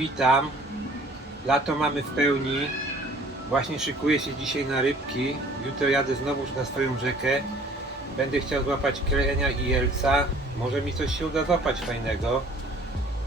Witam. Lato mamy w pełni. Właśnie szykuję się dzisiaj na rybki. Jutro jadę znowu na swoją rzekę. Będę chciał złapać klenia i jelca. Może mi coś się uda złapać fajnego.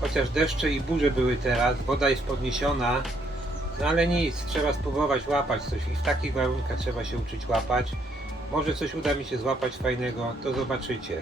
Chociaż deszcze i burze były teraz, woda jest podniesiona. No ale nic, trzeba spróbować łapać coś i w takich warunkach trzeba się uczyć łapać. Może coś uda mi się złapać fajnego, to zobaczycie.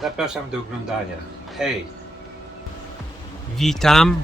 Zapraszam do oglądania. Hej! Witam.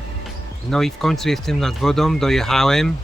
No i w końcu jestem nad wodą, dojechałem.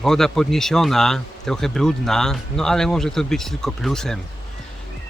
Woda podniesiona, trochę brudna, no ale może to być tylko plusem.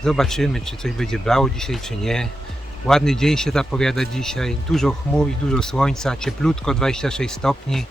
Zobaczymy, czy coś będzie brało dzisiaj, czy nie. Ładny dzień się zapowiada dzisiaj, dużo chmur i dużo słońca, cieplutko, 26 stopni.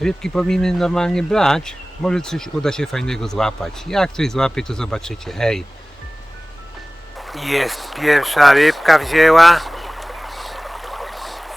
Rybki powinny normalnie brać, może coś uda się fajnego złapać. Jak coś złapię, to zobaczycie. Hej! Jest pierwsza rybka wzięła.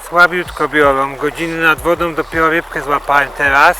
Słabiutko biorą, godziny nad wodą, dopiero rybkę złapałem teraz.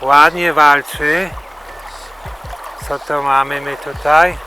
Ładnie walczy. Co to mamy my tutaj?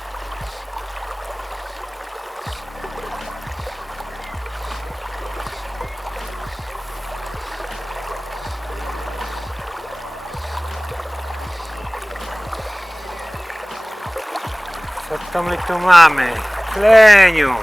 Co to my tu mamy? Kleniu.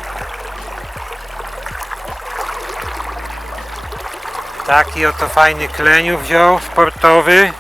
Taki oto fajny kleniu wziął, sportowy.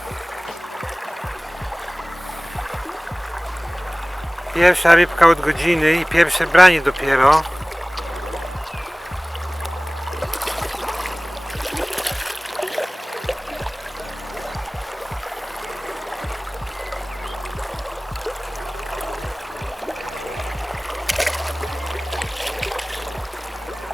Pierwsza rybka od godziny i pierwsze branie dopiero.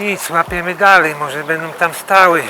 Nic, łapiemy dalej, może będą tam stały.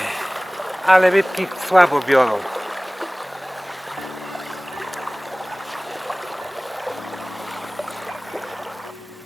Ale rybki słabo biorą.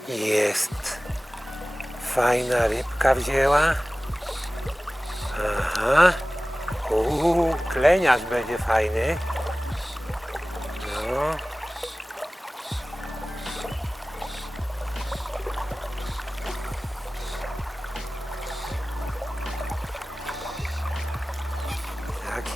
Jest. Fajna rybka wzięła. Aha. Uuu, kleniarz będzie fajny. No.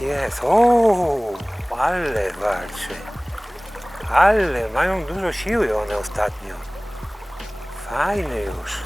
Jest. O, ale walczy. Ale mają dużo siły one ostatnio. Fajny już.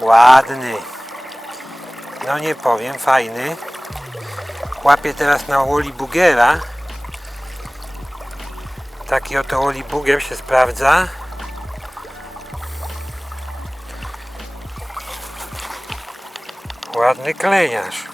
Ładny. No nie powiem, fajny. Łapię teraz na Woli Bugera. Taki oto Oli Buger się sprawdza. Ładny kleniarz.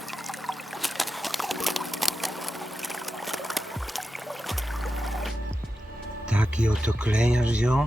Taki oto kleniarz wziął.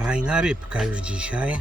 Fajna rybka już dzisiaj.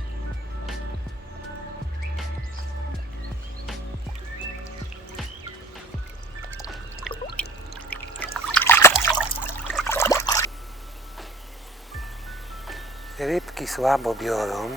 Rybki słabo biorą,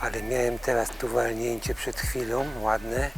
ale miałem teraz tu walnięcie przed chwilą, ładne.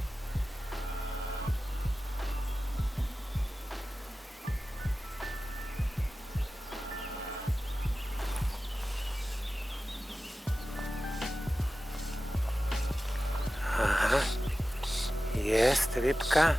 Rybka.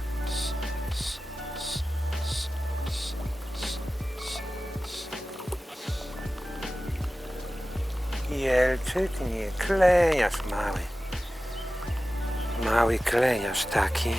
Jelczyk? Nie, kleniarz mały. Mały kleniarz taki.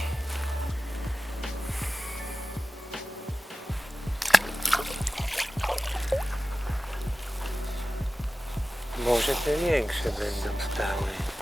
Może te większe będą stały.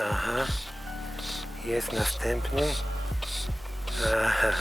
Aha. Jest następny. Aha.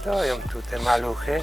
Stoją tu te maluchy.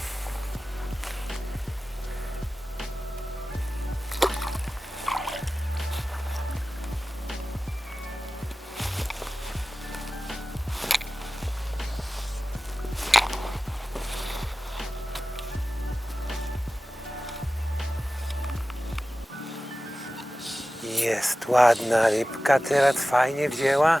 Jest ładna rybka, teraz fajnie wzięła.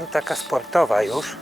No taka sportowa już.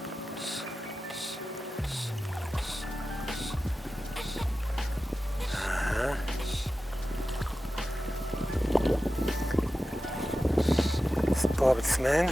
Sportsman.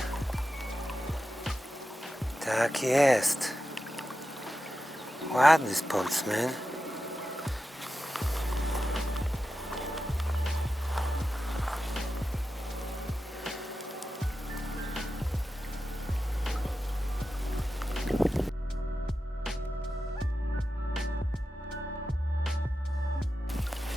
Tak jest. Ładny sportsman.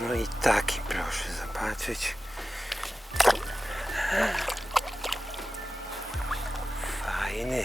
No i taki proszę zobaczyć. Fajny.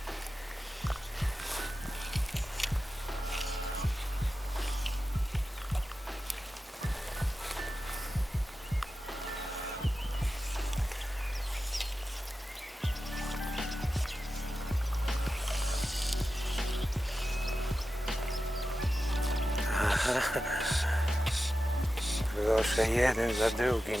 Proszę, jeden za drugim.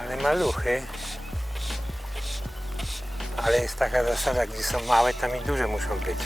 Ale maluchy. Ale jest taka zasada, gdzie są małe, tam i duże muszą być.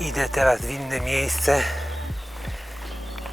Idę teraz w inne miejsce.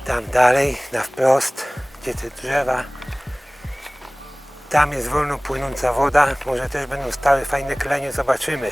Tam dalej, na wprost, gdzie te drzewa. Tam jest wolno płynąca woda. Może też będą stały fajne klenie, zobaczymy.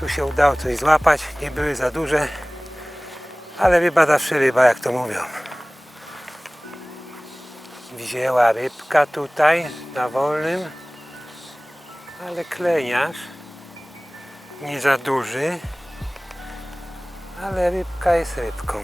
Tu się udało coś złapać, nie były za duże, ale ryba zawsze ryba, jak to mówią. Wzięła rybka tutaj na wolnym, ale kleniarz nie za duży, ale rybka jest rybką.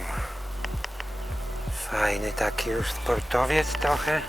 Fajny taki już sportowiec trochę.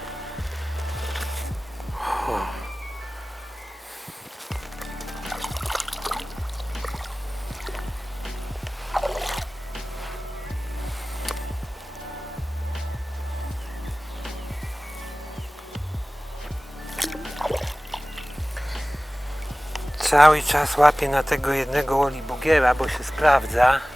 Cały czas łapię na tego jednego olibugiera, bo się sprawdza.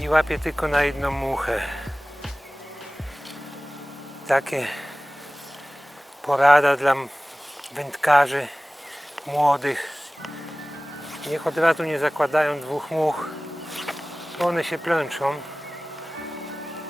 I łapię tylko na jedną muchę. Takie porada dla wędkarzy młodych. Niech od razu nie zakładają dwóch much, bo one się plączą.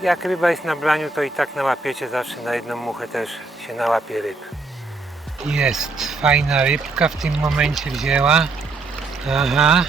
Jak ryba jest na braniu, to i tak nałapiecie zawsze na jedną muchę też się nałapie ryb. Jest fajna rybka w tym momencie wzięła. Aha.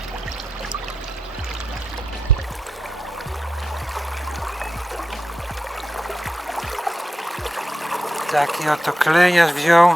Taki oto kleniarz wziął.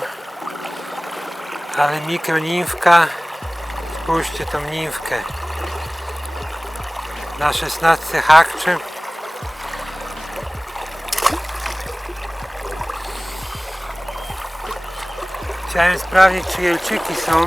Ale mikronimfka. Spójrzcie tą nimfkę. Na 16 hakczy. Chciałem sprawdzić czy jelczyki są.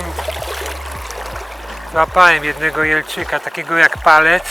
Złapałem jednego jelczyka, takiego jak palec.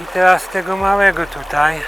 I teraz tego małego tutaj.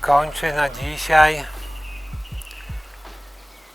Kończę na dzisiaj.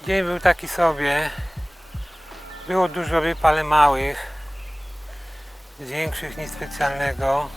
Dzień był taki sobie. Było dużo ryb, ale małych. Większych nic specjalnego.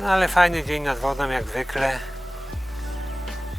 No ale fajny dzień nad wodą jak zwykle.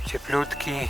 Cieplutki.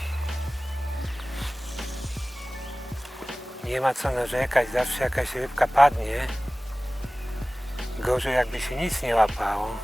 Nie ma co narzekać, zawsze jakaś rybka padnie. Gorzej jakby się nic nie łapało.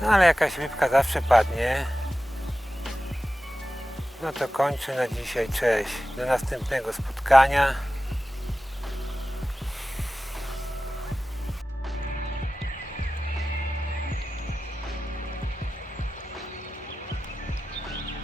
No ale jakaś rybka zawsze padnie. No to kończę na dzisiaj. Cześć. Do następnego spotkania.